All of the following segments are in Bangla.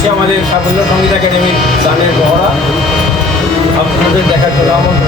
হচ্ছে আমাদের সাফল্য সংগীত একাডেমির গানের গহরা। আপনাদের দেখার জন্য আমন্ত্রণ।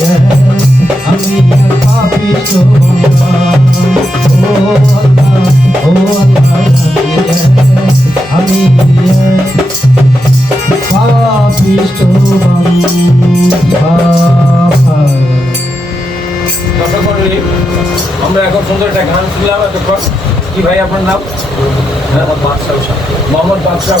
মোহাম্মদ বাদশাহ।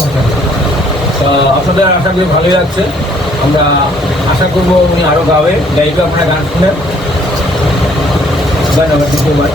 তা আপনাদের আশা করি ভালোই আছে আমরা আশা করব উনি আরও গাবে। গাইবে আপনারা গান শুনেন ধন্যবাদ ধন্যবাদ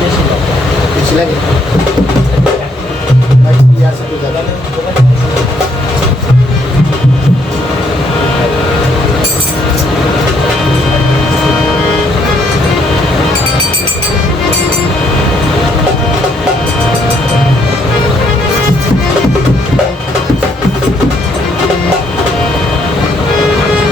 বেশি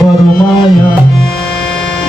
বড় মায়া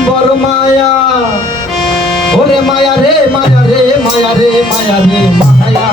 বড় মায়া। ওরে মায়া রে মায়া রে মায়া রে মায়া রে, মায়া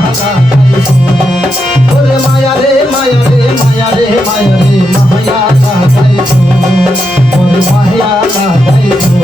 ওরে মায়া রে মায়া রে মায়া রে মায়া রে, মায়া কাটাইছো ওরে মায়া কাটাইছো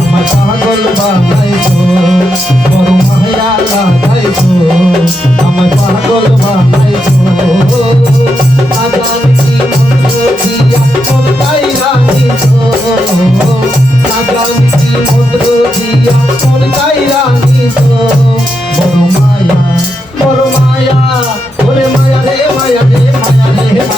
আমার পাগল বানাইছো বড় জ্বালা দাইছো আমায় পাগল বানাইছো। আদান কি মন দিয়া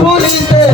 বলিতে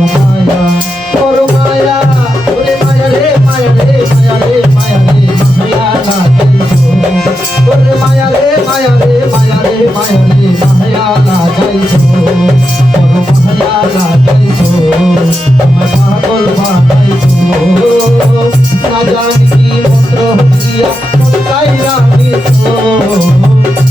माया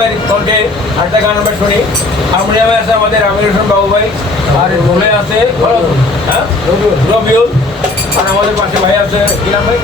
সবাই কণ্ঠে আটটা গান আমরা শুনি। আমরিয়ামে আছে আমাদের, আমির বাবু ভাই। আর মনে আছে হ্যাঁ? রবিউল। আর আমাদের পাশে ভাই আছে, কি নাম ভাই?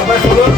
আমরা শুনুন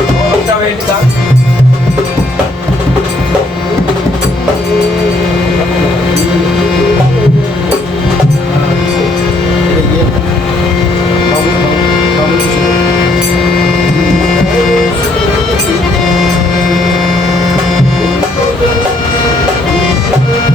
Thank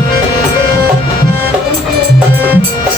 you.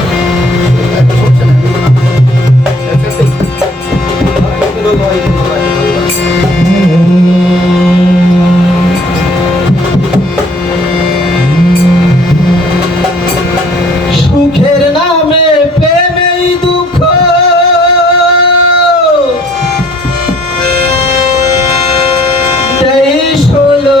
শেষ হলো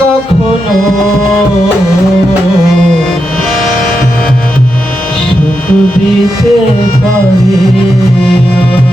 কখনো সুখ দিতে পারি না।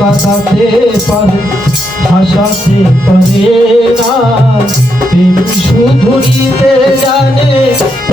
কাটাতে পারে হাসাতে পারে না। প্রেম শুধু নিতে জানে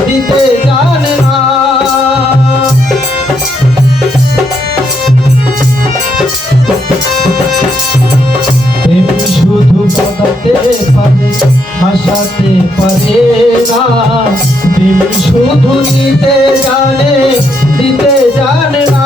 দিতে জানে না। প্রেম শুধু কাটাতে পারে হাসাতে পারে না। প্রেম শুধু নিতে জানে দিতে জানে না।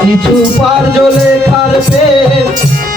কিছু পার জলে পে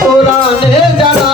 কোরআনে জানা।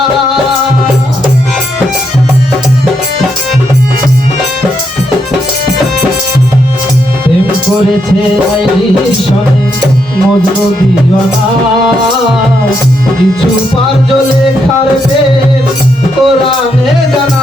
করেছে মজনু দিও না কিছু পার জলে পে কোরআনে জানা।